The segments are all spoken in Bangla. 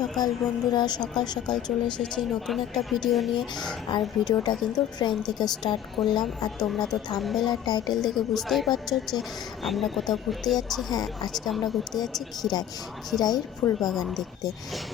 সকাল বন্ধুরা, সকাল সকাল চলে এসেছি নতুন একটা ভিডিও নিয়ে। আর ভিডিওটা কিন্তু ট্রেন থেকে স্টার্ট করলাম। আর তোমরা তো থাম্বেল আর টাইটেল দেখে বুঝতেই পারছ যে আমরা কোথাও ঘুরতে যাচ্ছি। হ্যাঁ আজকে আমরা ঘুরতে যাচ্ছি খিরাই খিরাইয়ের ফুলবাগান দেখতে।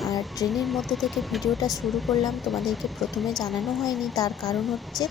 আর ট্রেনের মধ্যে থেকে ভিডিওটা শুরু করলাম। তোমাদেরকে প্রথমে জানানো হয়নি, তার কারণ হচ্ছে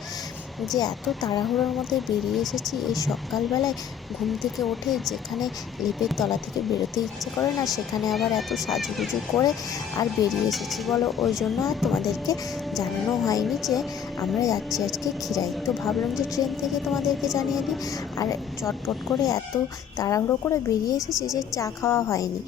যে এত তাড়াহুড়োর মধ্যে বেরিয়ে এসেছি, এই সকালবেলায় ঘুম থেকে উঠে যেখানে লেপের তলা থেকে বেরোতে ইচ্ছে করে না, সেখানে আবার এত সাজুগুজু করে আর বেরিয়ে এসেছি বলো। ওই জন্য আর তোমাদেরকে জানানো হয়নি যে আমরা যাচ্ছি আজকে খিরাই তো ভাবলাম যে ট্রেন থেকে তোমাদেরকে জানিয়ে দিই। আর চটপট করে এত তাড়াহুড়ো করে বেরিয়ে এসেছি যে চা খাওয়া হয়নি।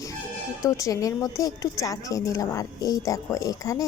তো ট্রেনের মধ্যে একটু চা খেয়ে নিলাম। আর এই দেখো, এখানে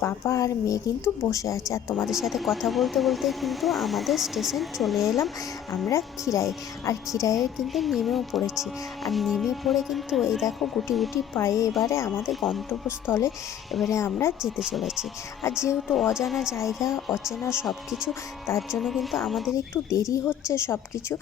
পাপা আর মেয়ে কিন্তু বসে আছে। আর তোমাদের সাথে কথা বলতে বলতে কিন্তু আমাদের স্টেশন চলে এলাম আমরা খিরাই আর খিরাইয়ের কিন্তু নেমেও পড়েছি। আর নেমে পড়ে কিন্তু এই দেখো গুটি গুটি পায়ে এবারে আমাদের গন্তব্যস্থলে এবারে আমরা যেতে চলেছি। আর যেহেতু অজানা জায়গা, অচেনা সব কিছু তার জন্য কিন্তু আমাদের একটু দেরি হচ্ছে সব কিছু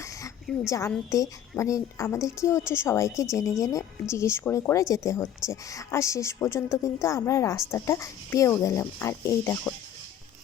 জানতে। মানে আমাদের কি হচ্ছে সবাইকে জেনে জেনে জিজ্ঞেস করে করে যেতে হচ্ছে। আর শেষ পর্যন্ত কিন্তু আমরা রাস্তাটা পেয়েও গেলাম। আর এই দেখো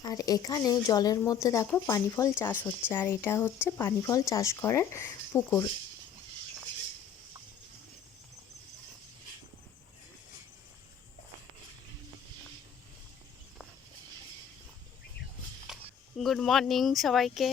আর এখানে জলের মধ্যে দেখো পানি ফল চাষ হচ্ছে। আর এটা হচ্ছে পানি ফল চাষ করার পুকুর। গুড মর্নিং সবাইকে।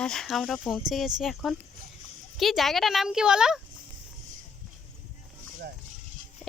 আর আমরা পৌঁছে গেছি এখন। কি জায়গাটার নাম কি বলো?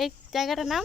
এই জায়গাটার নাম?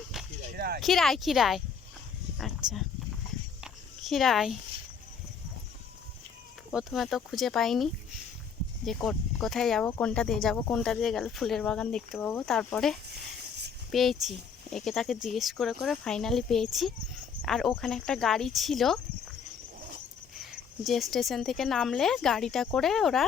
খিরাই খিরাই। আচ্ছা। খিরাই। প্রথমে তো খুঁজে পাইনি যে কোথায় যাব, কোনটা দিয়ে যাব, কোনটা দিয়ে গেলে ফুলের বাগান দেখতে পাবো। তারপরে পেয়েছি। একে তাকে জিজ্ঞেস করে করে ফাইনালি পেয়েছি। আর ওখানে একটা গাড়ি ছিল যে স্টেশন থেকে নামলে গাড়িটা করে ওরা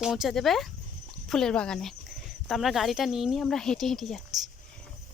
পৌঁছে দেবে ফুলের বাগানে। তো আমরা গাড়িটা নিয়ে নিয়ে আমরা হেঁটে হেঁটে যাচ্ছি।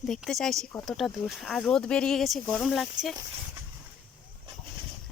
দেখতে চাইছি কতটা দূর। আর রোদ বেরিয়ে গেছে, গরম লাগছে।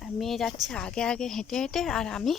আর মেয়ে যাচ্ছে আগে আগে হেঁটে হেঁটে, আর আমি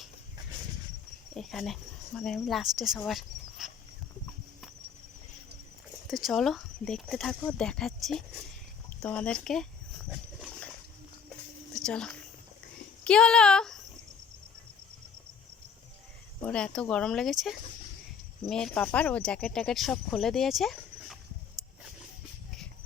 এখানে মানে আমি লাস্টে সবার। তো চলো, দেখতে থাকো, দেখাচ্ছি তোমাদেরকে। তো চলো। কি হলো? ওর এত গরম লেগেছে। মেয়ের পাপার ও জ্যাকেট ট্যাকেট সব খুলে দিয়েছে।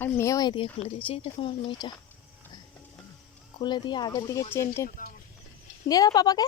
আর মেয়েও এদিকে খুলে দিয়েছে। দেখো আমার মেয়েটা। খুলে দিয়ে আগের দিকে চেন টেন দিয়ে দাও পাপাকে।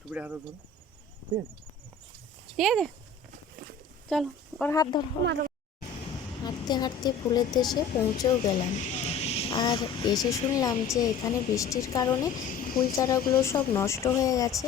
টুপিটা হাতে ধরো। ঠিক আছে চলো ওর হাত ধরো। হাঁটতে হাঁটতে ফুলের দেশে পৌঁছেও গেলাম। আর এসে শুনলাম যে এখানে বৃষ্টির কারণে ফুল চারাগুলো সব নষ্ট হয়ে গেছে।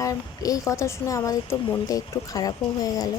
আর এই কথা শুনে আমাদের তো মনটা একটু খারাপও হয়ে গেল।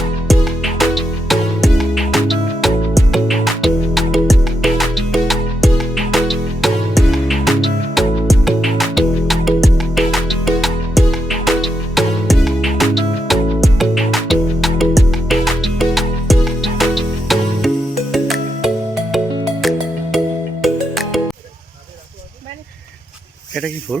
এটা কি ফুল?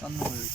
চন্দ্রমল্লিক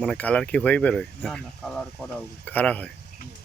মানে কালার কি হয়ে বেরোয়? না না কালার করা হবে কারা হয়।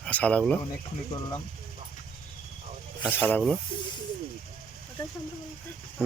আর সাদাগুলো? অনেকক্ষণি করলাম। আর সাদাগুলো?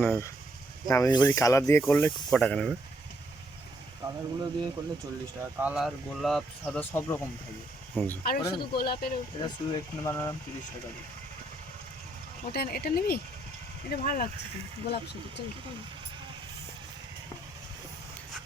না না, আমি বলছি কালার দিয়ে করলে ক টাকা নেবে? কালারগুলো দিয়ে করলে চল্লিশ টাকা। কালার গোলাপ সাদা সব রকম। আর শুধু গোলাপের এটা শুধু এখানে বানালাম তিরিশ টাকা দিয়ে। ওটা এটা নিবি? এটা ভালো লাগছে গোলাপ শুধু চল।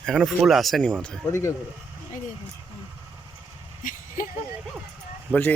এখনও ফুল আসেনি মাথায়। ওদিকে ঘুরো। বলছি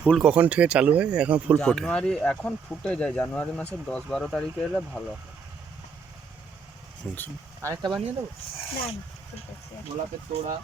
ফুল কখন থেকে চালু হয়? এখন ফুল ফোটে। জানুয়ারি এখন ফুটে যায়। জানুয়ারি মাসের দশ বারো তারিখে এলে ভালো হয়। আচ্ছা। আরেকটা বানিয়ে দেবো? গোলাপের তোড়া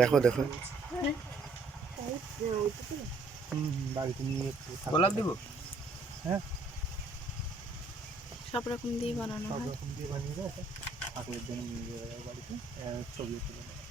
দেখো দেখো। বাড়িতে নিয়ে গোলাপ দিব? হ্যাঁ। সব রকম দিয়ে বানানো সব রকম দিয়ে বানিয়ে দেবো। ঠাকুরের জন্য নিয়ে যাবে বাড়িতে ছবিও ছবি তুলে নেওয়া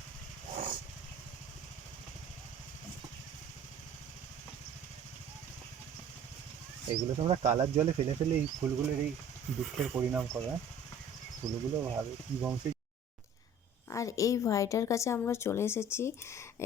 এগুলো তোমরা কালার জলে ফেলে ফেলে এই ফুলগুলোর এই দুঃখের পরিণাম করে হ্যাঁ? ফুলগুলো ভাবে কি বংশে আর এই ভাইটার কাছে আমরা চলে এসেছি।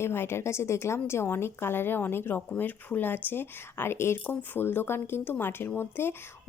এই ভাইটার কাছে দেখলাম যে অনেক কালারের অনেক রকমের ফুল আছে আর এরকম ফুল দোকান কিন্তু মাঠের মধ্যে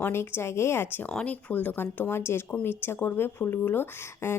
অনেক জায়গায় আছে। অনেক ফুল দোকান। তোমার যেরকম ইচ্ছা করবে ফুলগুলো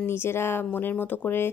নিজেরা মনের মতো করে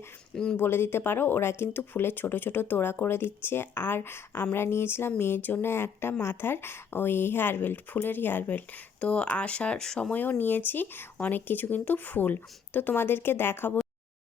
বলে দিতে পারো। ওরা কিন্তু ফুলের ছোট ছোট তোড়া করে দিচ্ছে। আর আমরা নিয়েছিলাম মেয়ের জন্য একটা মাথার ওই হেয়ার বেল্ট ফুলের হেয়ার বেল্ট তো আসার সময়ও নিয়েছি, অনেক কিছু কিন্তু ফুল। তো তোমাদেরকে দেখাবো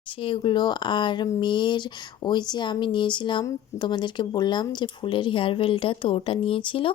সেগুলো আর মেয়ের ওই যে আমি নিয়েছিলাম, তোমাদেরকে বললাম যে ফুলের হেয়ার বেলটা তো ওটা নিয়েছিল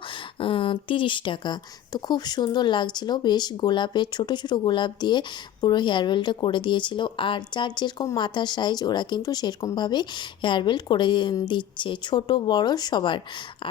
তিরিশ টাকা। তো খুব সুন্দর লাগছিল, বেশ গোলাপের, ছোট ছোট গোলাপ দিয়ে পুরো হেয়ার বেলটা করে দিয়েছিল। আর যার যেরকম মাথার সাইজ ওরা কিন্তু সেরকমভাবেই হেয়ার বেল্ট করে দিচ্ছে, ছোট, বড় সবার।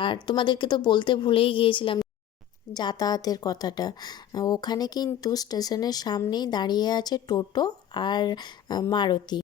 আর তোমাদেরকে তো বলতে ভুলেই গিয়েছিলাম যাতায়াতের কথাটা। ওখানে কিন্তু স্টেশনের সামনেই দাঁড়িয়ে আছে টোটো আর মারুতি।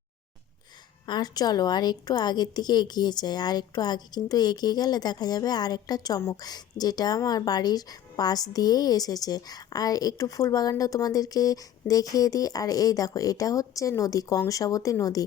আর চলো, আর একটু আগের দিকে এগিয়ে যাই। আর একটু আগে কিন্তু এগিয়ে গেলে দেখা যাবে আর একটা চমক, যেটা আমার বাড়ির পাশ দিয়েই এসেছে। আর একটু ফুল বাগানটাও তোমাদেরকে দেখিয়ে দিই। আর এই দেখো, এটা হচ্ছে নদী, কংসাবতী নদী।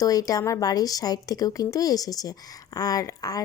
তো এটা আমার বাড়ির সাইড থেকেও কিন্তু এসেছে। আর আর,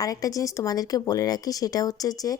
আরেকটা জিনিস তোমাদেরকে বলে রাখি, সেটা হচ্ছে যে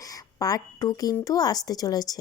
পার্ট টু কিন্তু আসতে চলেছে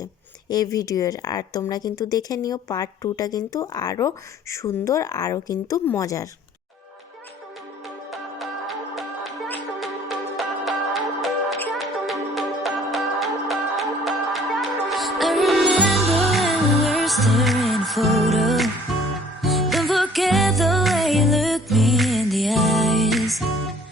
এই ভিডিওর আর তোমরা কিন্তু দেখে নিও পার্ট টুটা কিন্তু আরও সুন্দর আরও কিন্তু মজার।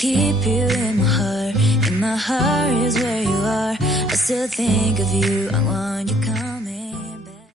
Keep you in my heart. In my heart is where you are. I still think of you. I want you come.